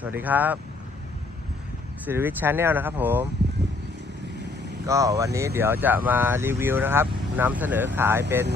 สวัสดีครับสิริวิทย์ชาแนลนะครับผม ก็วันนี้เดี๋ยวจะมารีวิวนะครับนำเสนอขายเป็น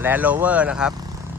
แลนด์โรเวอร์นะครับ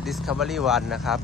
Discovery One นะครับ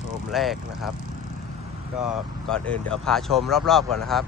ชมแรกนะครับ ก็ก่อนอื่นเดี๋ยวพาชมรอบๆก่อนนะครับ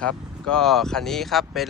ครับ ก็คันนี้ครับเป็น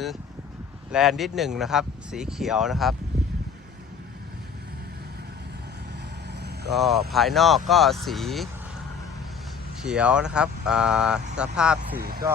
แลนดิสหนึ่งนะครับ สีเขียวนะครับ ก็ภายนอกก็สีเขียวนะครับสภาพสีก็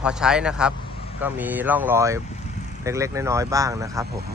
พอใช้นะครับ ก็มีร่องรอยเล็ก ๆ น้อยๆบ้างนะครับผม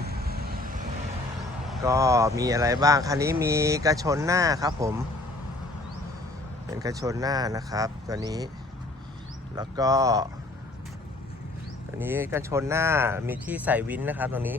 ก็มีอะไรบ้างคันนี้มีกระชนหน้าครับผม เป็นกระชนหน้านะครับ ตัวนี้ แล้วก็ตัวนี้กันชนหน้ามีที่ใส่วินนะครับ ตรงนี้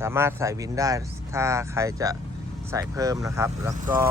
สามารถใส่วินได้ถ้าใครจะใส่เพิ่มนะครับ แล้วก็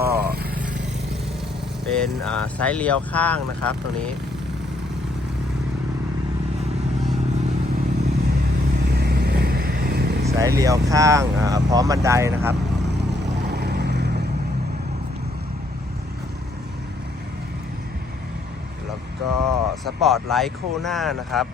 เป็นอ่าไซส์เลี้ยวข้างนะครับ ตรงนี้ไซส์เลี้ยวข้างพร้อมบันไดนะครับ แล้วก็ สปอร์ตไลท์คู่หน้านะครับ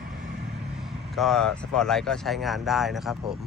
ก็สปอร์ตไลท์ก็ใช้งานได้นะครับผม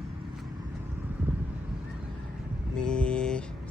มี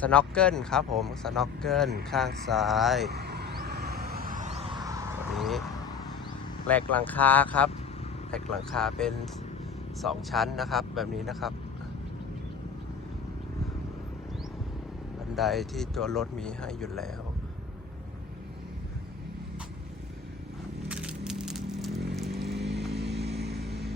สน็อกเกิลครับผมสน็อกเกิลข้างซ้ายตัวนี้แหลกหลังคาครับแหลกหลังคาเป็น 2 ชั้นนะครับ แบบนี้นะครับบันไดที่ตัวรถมีให้อยู่แล้ว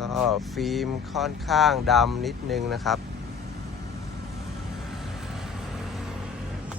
ก็ฟิล์มค่อนข้างดำนิดนึงนะครับ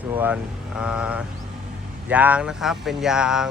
ส่วนยางนะครับเป็นยาง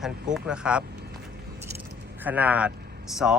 ฮันกุ๊กนะครับ ขนาด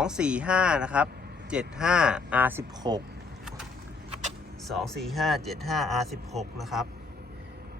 245 นะครับ 75 R16 245 75 R16 นะครับ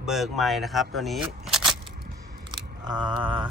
เบิกใหม่นะครับตัวนี้อ่า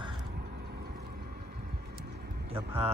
เดี๋ยวพา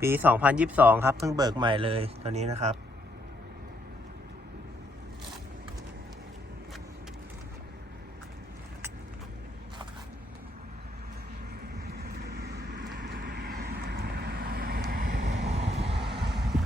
ปี 2022 ครับเพิ่งเบิกใหม่เลยตัวนี้นะครับ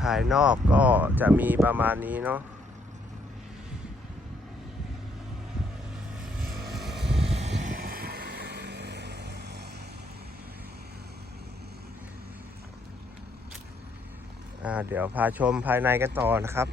ภายนอกก็จะมีประมาณนี้เนาะ เดี๋ยวพาชมภายในกันต่อนะครับ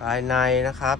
ภายในนะครับ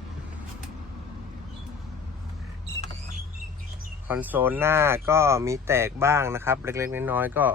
คอนโซลหน้าก็มีแตกบ้างนะครับ เล็กๆน้อยๆก็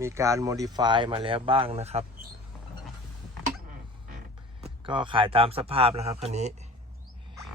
มีการโมดิฟายมาแล้วบ้างนะครับ ก็ขายตามสภาพนะครับคันนี้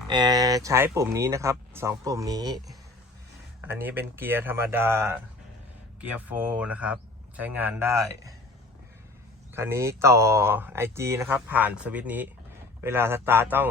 แอร์ใช้ปุ่มนี้นะครับสองปุ่มนี้ อันนี้เป็นเกียร์ธรรมดา เกียร์โฟนะครับ ใช้งานได้ คันนี้ต่อ IG นะครับ ผ่านสวิตช์นี้ เวลาสตาร์ทต้อง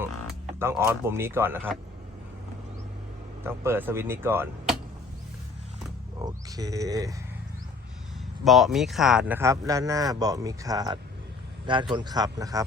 ต้องออนปุ่มนี้ก่อนนะครับ ต้องเปิดสวิตช์นี้ก่อน โอเค เบาะมีขาดนะครับ ด้านหน้าเบาะมีขาด ด้านคนขับนะครับ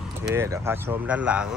โอเคเดี๋ยวพาชมด้านหลัง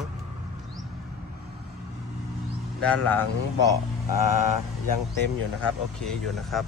ด้านหลังเบาะยังเต็มอยู่นะครับ โอเคอยู่นะครับ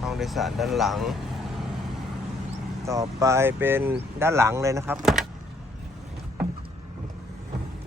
ห้องโดยสารด้านหลัง ต่อไปเป็นด้านหลังเลยนะครับ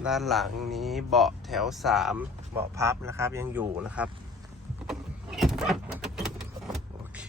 ด้านหลังนี้เบาะแถวสามเบาะพับนะครับยังอยู่นะครับ โอเค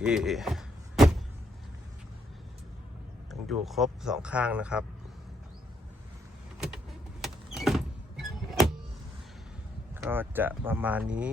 ยังอยู่ครบสองข้างนะครับ ก็จะประมาณนี้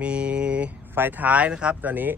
มีไฟท้ายนะครับตัวนี้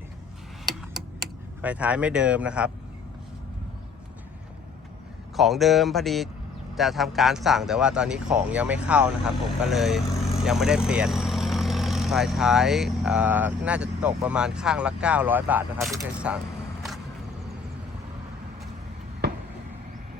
ไฟท้ายไม่เดิมนะครับ ของเดิมพอดีจะทำการสั่งแต่ว่าตอนนี้ของยังไม่เข้านะครับ ผมก็เลยยังไม่ได้เปลี่ยนไฟท้ายน่าจะตกประมาณข้างละ 900 บาทนะครับที่เคยสั่ง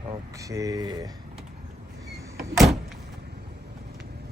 โอเค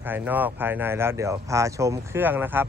ภายนอกภายในแล้วเดี๋ยวพาชมเครื่องนะครับ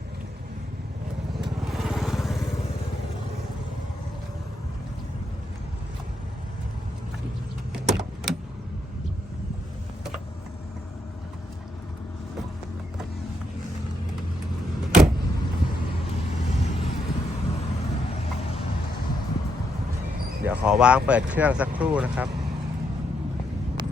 เดี๋ยวขอวางเปิดเครื่องสักครู่นะครับ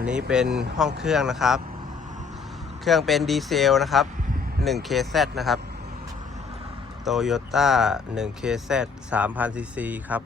นนี้เป็นห้องเครื่องนะครับ เครื่องเป็นดีเซลนะครับ 1KZ นะครับ Toyota 1KZ 3,000 cc ครับ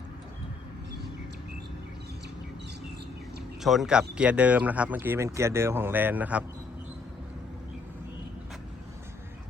ชนกับเกียร์เดิมนะครับ เมื่อกี้เป็นเกียร์เดิมของแลนนะครับ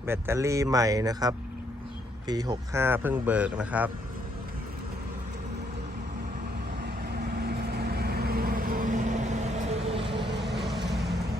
แบตเตอรี่ใหม่นะครับ P65 เพิ่งเบิกนะครับ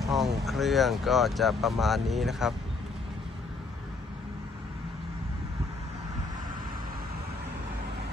ห้องเค รื่องก็จะประมาณนี้นะครับ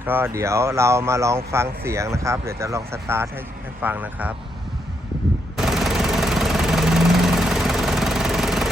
ก็เดี๋ยวเรามาลองฟังเสียงนะครับ เดี๋ยวจะลองสตาร์ทให้ให้ฟังนะครับ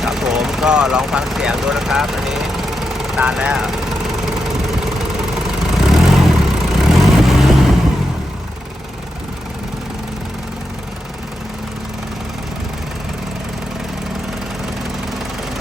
ครับผมก็ลองฟังเสียงดูนะครับ อันนี้สตาร์ทแล้ว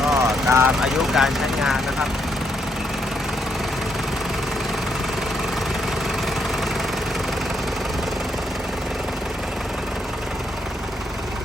ก็ตาม อายุการใช้งานนะครับ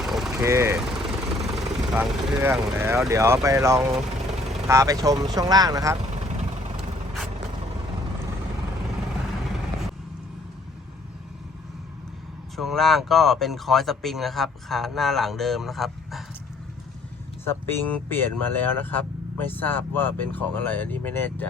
โอเคฟังเครื่องแล้วเดี๋ยวไปลองพาไปชมช่วงล่างนะครับช่วงล่างก็เป็นคอยสปริงนะครับขาหน้าหลังเดิมนะครับ สปริงเปลี่ยนมาแล้วนะครับ ไม่ทราบว่าเป็นของอะไรอันนี้ไม่แน่ใจ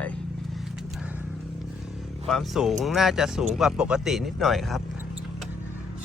ความสูงน่าจะสูงกว่าปกตินิดหน่อยครับ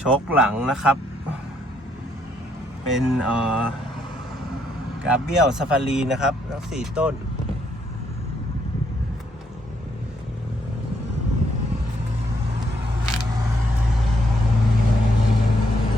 ชกหลังนะครับ เป็นเอ่อกาเบียลซาฟารีนะครับแล้วสี่ต้น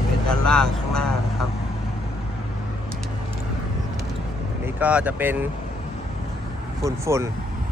เป็นด้านล่างข้างหน้านะครับ นี่ก็จะเป็น ฝุ่นฝุ่น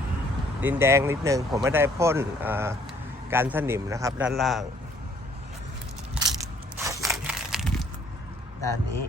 ๆดินแดงนิดนึง ผมไม่ได้พ่นการสนิมนะครับด้านล่าง ด้านนี้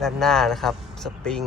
ด้านหน้านะครับ สปริง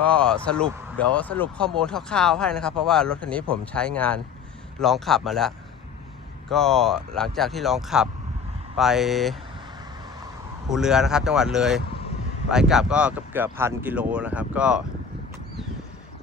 ก็สรุปเดี๋ยวสรุปข้อมูลคร่าวๆให้นะครับ เพราะว่ารถคันนี้ผมใช้งานลองขับมาแล้ว ก็หลังจากที่ลองขับไปภูเรือนะครับ จังหวัดเลยไปกลับก็เกือบพันกิโลนะครับ ก็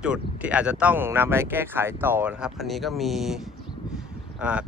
จุดที่อาจจะต้องนำไปแก้ไขต่อนะครับคันนี้ก็มี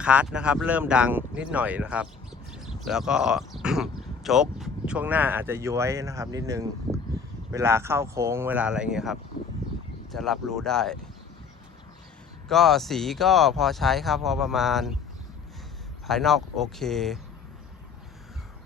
คัสนะครับ เริ่มดังนิดหน่อยนะครับ แล้วก็ชคช่วงหน้าอาจจะย้วยนะครับนิดนึง เวลาเข้าโค้งเวลาอะไรเงี้ยครับ จะรับรู้ได้ ก็สีก็พอใช้ครับ พอประมาณ ภายนอกโอเค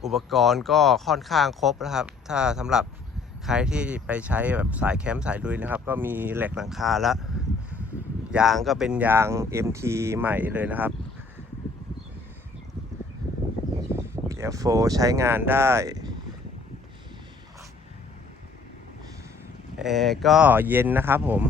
อุปกรณ์ก็ค่อนข้างครบนะครับ ถ้าสำหรับใครที่ไปใช้แบบสายแคมป์สายลุยนะครับ ก็มีเหล็กหลังคาแล้ว ยางก็เป็นยาง MT ใหม่เลยนะครับเกียร์โฟใช้งานได้ แอร์ก็เย็นนะครับผม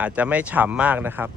อาจจะไม่ฉ่ำมากนะครับ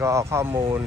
ก็ข้อมูล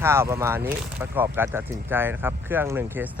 คร่าวๆประมาณนี้ประกอบการตัดสินใจนะครับ เครื่อง1 KZ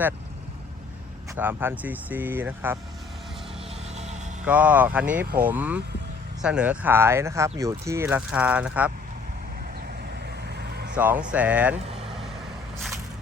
3,000 cc นะครับ ก็คันนี้ผมเสนอขายนะครับอยู่ที่ราคานะครับ 2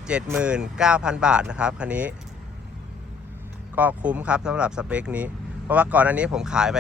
79,000 บาทนะครับคันนี้ ก็คุ้มครับสำหรับสเปคนี้ เพราะว่าก่อนอันนี้ผมขายไป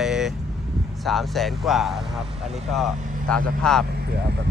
3 0 0แสนกว่านะครับ อันนี้ก็ตามสภาพเผื่อแบบ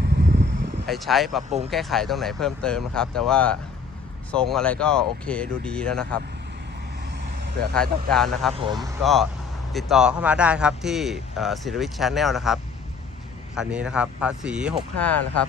ใครใช้ปรับปรุงแก้ไขตรงไหนเพิ่มเติมนะครับ แต่ว่าทรงอะไรก็โอเคดูดีแล้วนะครับ เผื่อใครต้องการนะครับผมก็ติดต่อเข้ามาได้ครับที่ศิลวิทย์ชาแนลนะครับ คันนี้นะครับภาษี65 นะครับ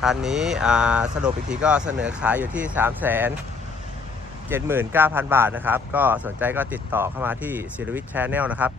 คันนี้สรุปอีกทีก็เสนอขายอยู่ที่ 3 0 0 0 0 79,000 บาทนะครับ ก็สนใจก็ติดต่อเข้ามาที่ศิลวิทย์ชาแนลนะครับ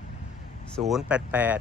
088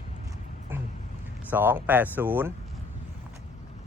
280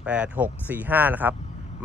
8645 นะครับ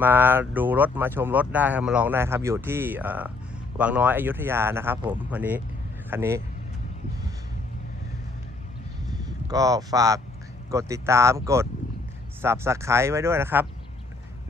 มาดูรถมาชมรถได้มาลองได้ครับ อยู่ที่วังน้อยอยุธยานะครับผมวันนี้คันนี้ ก็ฝากกดติดตามกด Subscribe ไว้ด้วยนะครับ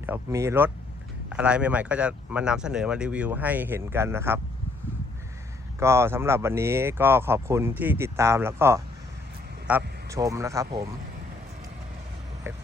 เดี๋ยวมีรถ อะไรใหม่ๆ ก็จะมานำเสนอมารีวิวให้เห็นกันนะครับ ก็สำหรับวันนี้ก็ขอบคุณที่ติดตามแล้วก็รับชมนะครับผม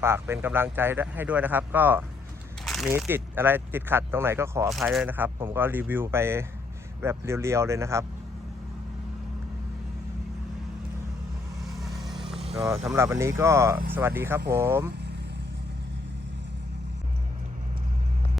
ฝากเป็นกำลังใจให้ด้วยนะครับ ก็มีติดอะไรติดขัดตรงไหนก็ขออภัยด้วยนะครับ ผมก็รีวิวไปแบบเรียวๆเลยนะครับก็สำหรับวันนี้ก็สวัสดีครับผม